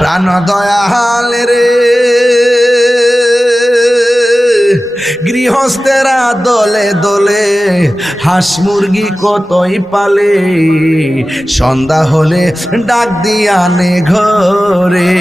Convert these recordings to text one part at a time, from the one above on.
প্রাণ দয়াল রে। গৃহস্থেরা দলে দলে, হাঁস মুরগি কতই পালে? সন্ধ্যা হলে ডাক দিয়ানে ঘরে।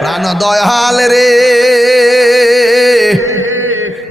প্রাণ দয়াল রে।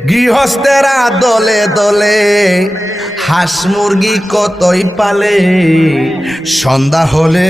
গৃহস্থেরা দলে দলে হাঁস মুরগি কতই পালে? সন্ধ্যা হলে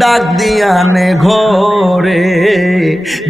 ডাক দিয়ানে ঘরে।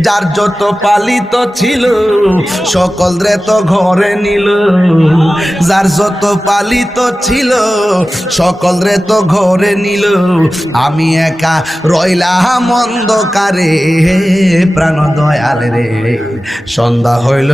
যার যত পালিত ছিল, সকল তো ঘরে নিল। যার যত পালিত ছিল, সকল তো ঘরে নিল। আমি একা রইলাম অন্ধকারে, প্রাণ দয়াল রে। সন্ধ্যা হইল,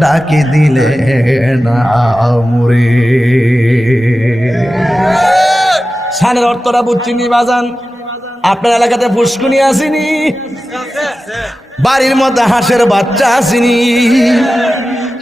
ডাকি দিলে না মুরে সানের অর্থটা বুঝছিনি বাজান। আপনার এলাকাতে পুষ্কুনি আসেনি। বাড়ির মধ্যে হাঁসের বাচ্চা আসেনি।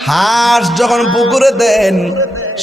হাঁস যখন পুকুরে দেন,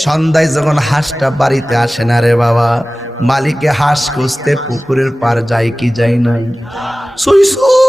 সন্ধ্যায় যখন হাঁসটা বাড়িতে আসে না রে বাবা, মালিকে হাঁস খুঁজতে পুকুরের পার যায় কি যায় নাই। সুই সুই।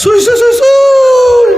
সুই সুই সুই সুই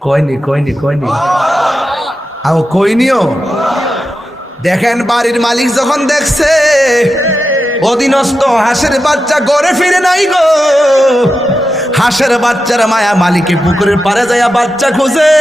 কয়নি কয়নি কয়নি আও কইনিও দেখেন বাড়ির মালিক যখন দেখছে অধীনস্থ হাঁসের বাচ্চা গড়ে ফিরে নাই গো। হাঁসের বাচ্চার মায়া মালিকে পুকুরের পারে যাইয়া বাচ্চা খুঁজে।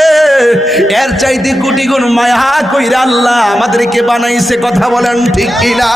এর চাইতে কোটি গুণ মায়া কইরা আল্লাহ আমাদেরকে বানাইছে কথা বলেন ঠিক কিনা?